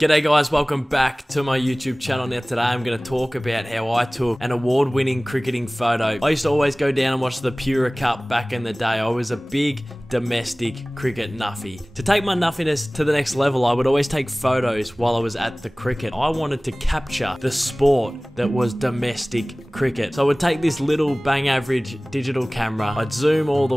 G'day guys, welcome back to my YouTube channel. Now today I'm going to talk about how I took an award-winning cricketing photo. I used to always go down and watch the Pura Cup back in the day. I was a big domestic cricket nuffy. To take my nuffiness to the next level, I would always take photos while I was at the cricket. I wanted to capture the sport that was domestic cricket. So I would take this little bang average digital camera, I'd zoom all the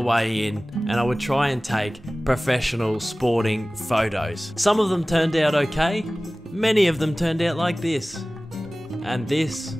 way in, and I would try and take professional sporting photos. Some of them turned out okay, Many of them turned out like this. And this.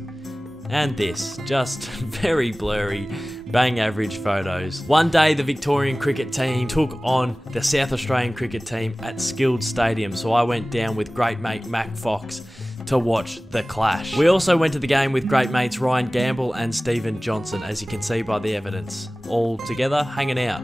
And this. Just very blurry, bang average photos. One day the Victorian cricket team took on the South Australian cricket team at Skilled Stadium. So I went down with great mate Mac Fox to watch the clash. We also went to the game with great mates Ryan Gamble and Stephen Johnson, as you can see by the evidence. All together, hanging out.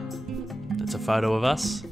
That's a photo of us,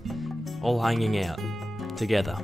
all hanging out, together,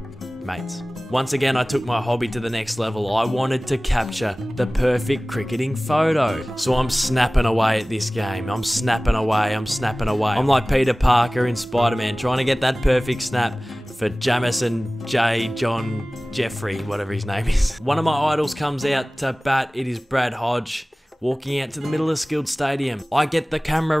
mates. Once again, I took my hobby to the next level. I wanted to capture the perfect cricketing photo. So I'm snapping away at this game. I'm snapping away, I'm snapping away. I'm like Peter Parker in Spider-Man, trying to get that perfect snap for Jamison J. John Jeffrey, whatever his name is. One of my idols comes out to bat. It is Brad Hodge walking out to the middle of Skilled Stadium. I get the camera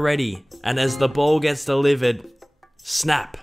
ready, and as the ball gets delivered, snap.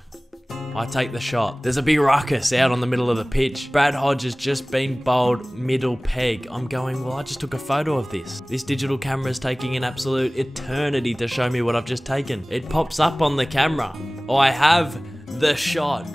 I take the shot. There's a big ruckus out on the middle of the pitch. Brad Hodge has just been bowled middle peg. I'm going, well, I just took a photo of this. This digital camera is taking an absolute eternity to show me what I've just taken. It pops up on the camera. I have the shot.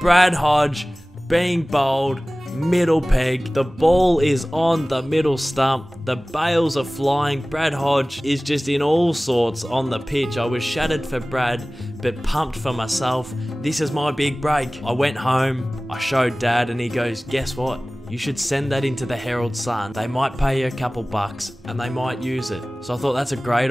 Brad Hodge being bowled middle peg. The ball is on the middle stump. The bails are flying. Brad Hodge is just in all sorts on the pitch. I was shattered for Brad, but pumped for myself. This is my big break. I went home, I showed dad, and he goes, Guess what? You should send that into the Herald Sun. They might pay you a couple bucks and they might use it. So I thought that's a great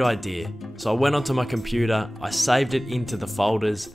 idea. So I went onto my computer, I saved it into the folders,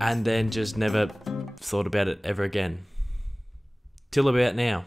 and then just never thought about it ever again till about now.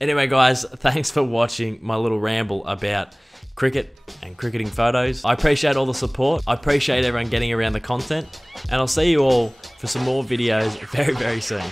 Anyway, guys, thanks for watching my little ramble about cricket and cricketing photos. I appreciate all the support. I appreciate everyone getting around the content. And I'll see you all for some more videos very, very soon.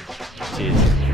Cheers.